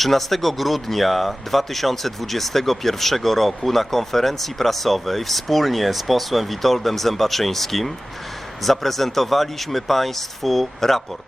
13 grudnia 2021 roku na konferencji prasowej wspólnie z posłem Witoldem Zębaczyńskim zaprezentowaliśmy Państwu raport.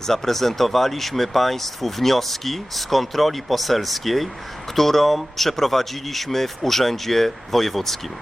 Zaprezentowaliśmy Państwu wnioski z kontroli poselskiej, którą przeprowadziliśmy w Urzędzie Wojewódzkim.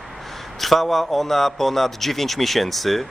Trwała ona ponad 9 miesięcy.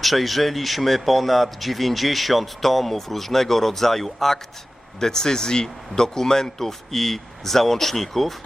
Przejrzeliśmy ponad 90 tomów różnego rodzaju akt, decyzji, dokumentów i załączników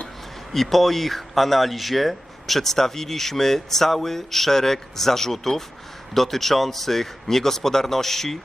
i po ich analizie przedstawiliśmy cały szereg zarzutów dotyczących niegospodarności,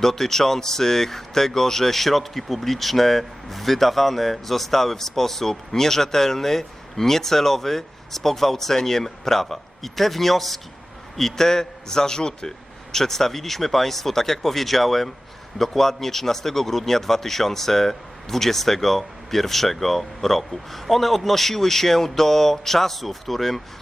dotyczących tego, że środki publiczne wydawane zostały w sposób nierzetelny, niecelowy, z pogwałceniem prawa. I te wnioski, i te zarzuty przedstawiliśmy Państwu, tak jak powiedziałem, dokładnie 13 grudnia 2021 roku. One odnosiły się do czasu, w którym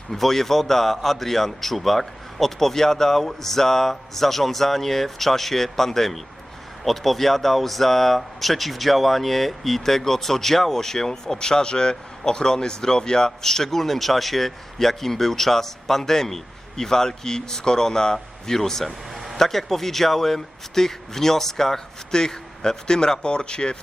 wojewoda Adrian Czubak odpowiadał za zarządzanie w czasie pandemii. Odpowiadał za przeciwdziałanie i tego, co działo się w obszarze ochrony zdrowia w szczególnym czasie, jakim był czas pandemii i walki z koronawirusem. Tak jak powiedziałem, w tych wnioskach, w, tych, w tym raporcie, w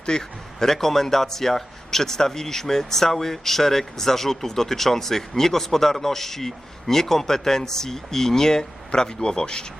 tych rekomendacjach przedstawiliśmy cały szereg zarzutów dotyczących niegospodarności, niekompetencji i nieprawidłowości.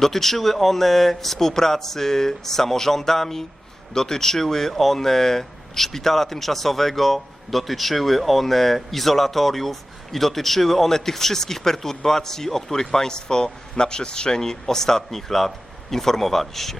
Dotyczyły one współpracy z samorządami, dotyczyły one szpitala tymczasowego, dotyczyły one izolatoriów i dotyczyły one tych wszystkich perturbacji, o których Państwo na przestrzeni ostatnich lat informowaliście.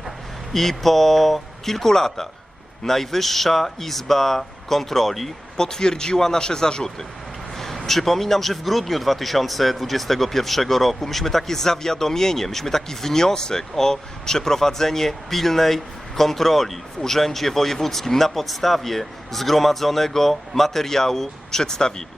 I po kilku latach Najwyższa Izba Kontroli potwierdziła nasze zarzuty. Przypominam, że w grudniu 2021 roku myśmy takie zawiadomienie, myśmy taki wniosek o przeprowadzenie pilnej kontroli w Urzędzie Wojewódzkim na podstawie zgromadzonego materiału przedstawili.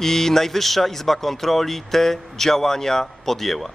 I Najwyższa Izba Kontroli te działania podjęła.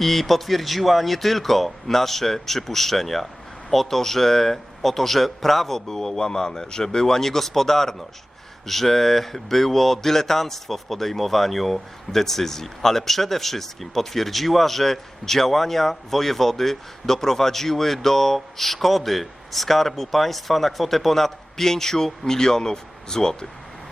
I potwierdziła nie tylko nasze przypuszczenia o to, że, o to, że prawo było łamane, że była niegospodarność, że było dyletanctwo w podejmowaniu decyzji, ale przede wszystkim potwierdziła, że działania wojewody doprowadziły do szkody skarbu państwa na kwotę ponad 5 milionów złotych.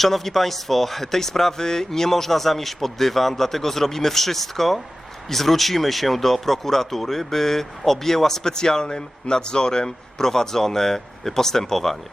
Szanowni Państwo, tej sprawy nie można zamieść pod dywan, dlatego zrobimy wszystko i zwrócimy się do prokuratury, by objęła specjalnym nadzorem prowadzone postępowanie.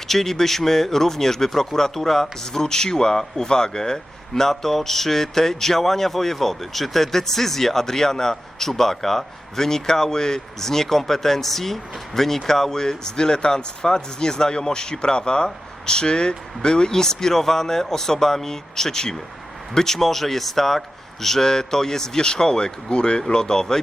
Chcielibyśmy również, by prokuratura zwróciła uwagę na to, czy te działania wojewody, czy te decyzje Adriana Czubaka wynikały z niekompetencji, wynikały z dyletanctwa, z nieznajomości prawa, czy były inspirowane osobami trzecimi. Być może jest tak, że to jest wierzchołek góry lodowej.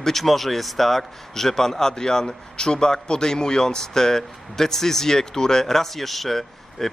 Być może jest tak, że pan Adrian Czubak, podejmując te decyzje, które raz jeszcze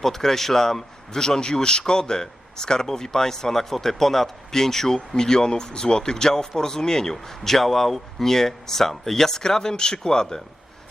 podkreślam, wyrządziły szkodę Skarbowi Państwa na kwotę ponad 5 milionów złotych, działał w porozumieniu, działał nie sam. Jaskrawym przykładem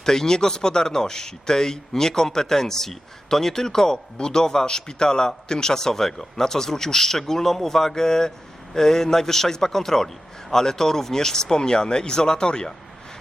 tej niegospodarności, tej niekompetencji to nie tylko budowa szpitala tymczasowego, na co zwrócił szczególną uwagę Najwyższa Izba Kontroli, ale to również wspomniane izolatoria.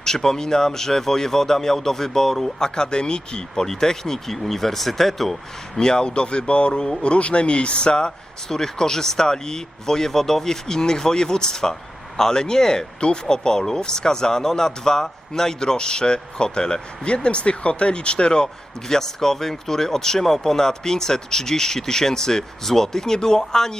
Przypominam, że wojewoda miał do wyboru akademiki, politechniki, uniwersytetu, miał do wyboru różne miejsca, z których korzystali wojewodowie w innych województwach. Ale nie, tu w Opolu wskazano na dwa najdroższe hotele. W jednym z tych hoteli czterogwiazdkowym, który otrzymał ponad 530 tysięcy złotych, nie było ani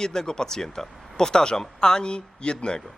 jednego pacjenta. Powtarzam, ani jednego.